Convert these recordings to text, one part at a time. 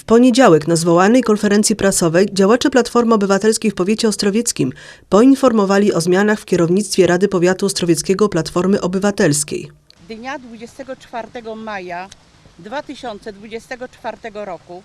W poniedziałek na zwołanej konferencji prasowej działacze Platformy Obywatelskiej w powiecie ostrowieckim poinformowali o zmianach w kierownictwie Rady Powiatu Ostrowieckiego Platformy Obywatelskiej. Dnia 24 maja 2024 roku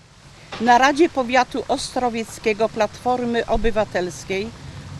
na Radzie Powiatu Ostrowieckiego Platformy Obywatelskiej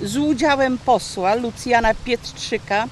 z udziałem posła Lucjana Pietrczyka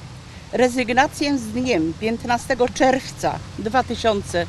rezygnację z dniem 15 czerwca 2024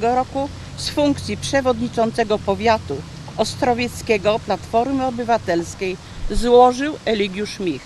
roku z funkcji przewodniczącego powiatu ostrowieckiego Platformy Obywatelskiej złożył Eligiusz Mich.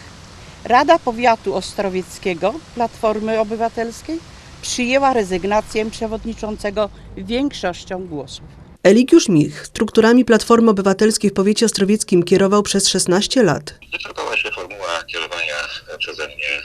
Rada Powiatu Ostrowieckiego Platformy Obywatelskiej przyjęła rezygnację przewodniczącego większością głosów. Eligiusz Mich strukturami Platformy Obywatelskiej w powiecie ostrowieckim kierował przez 16 lat. Wyczerpała się formuła kierowania przeze mnie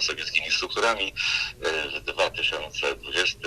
yy, osowieckimi strukturami. Yy, W 2020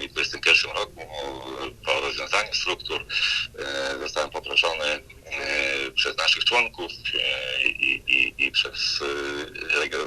i 2021 roku yy, po rozwiązaniu struktur yy, zostałem poproszony przez naszych członków i, i, i przez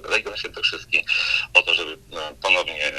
Region, Świętokrzyski o to, żeby no, ponownie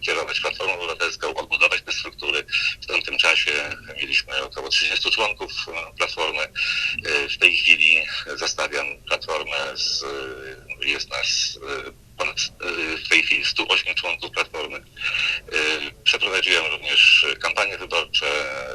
kierować Platformą Obywatelską, odbudować te struktury. W tamtym czasie mieliśmy około 30 członków Platformy. W tej chwili zostawiam Platformę, z, jest nas yy, w tej chwili 108 członków Platformy. Yy, Przeprowadziłem również kampanie wyborcze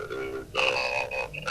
yy, do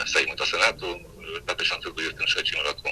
Sejmu, do Senatu w 2023 roku,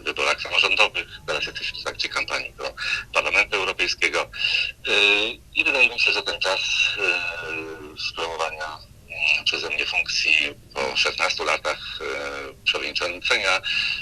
w wyborach samorządowych. Teraz jesteśmy w trakcie kampanii do Parlamentu Europejskiego. I wydaje mi się, że ten czas sprawowania mm, przeze mnie funkcji po 16 latach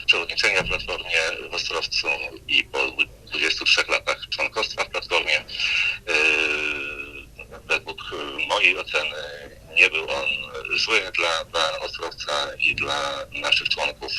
przewodniczenia w Platformie w Ostrowcu i po 23 latach członkostwa w Platformie. e, Według oceny nie był on zły dla, dla Ostrowca i dla naszych członków.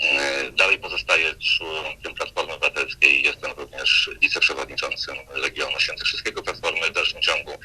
E, Dalej pozostaję członkiem Platformy Obywatelskiej. Jestem również wiceprzewodniczącym Regionu Świętokrzyskiego Platformy w dalszym ciągu e,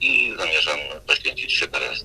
i zamierzam poświęcić się teraz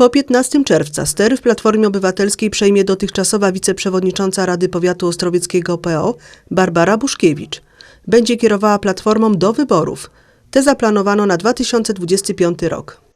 Po 15 czerwca stery w Platformie Obywatelskiej przejmie dotychczasowa wiceprzewodnicząca Rady Powiatu Ostrowieckiego PO Barbara Buszkiewicz. Będzie kierowała Platformą do wyborów. Te zaplanowano na 2025 rok.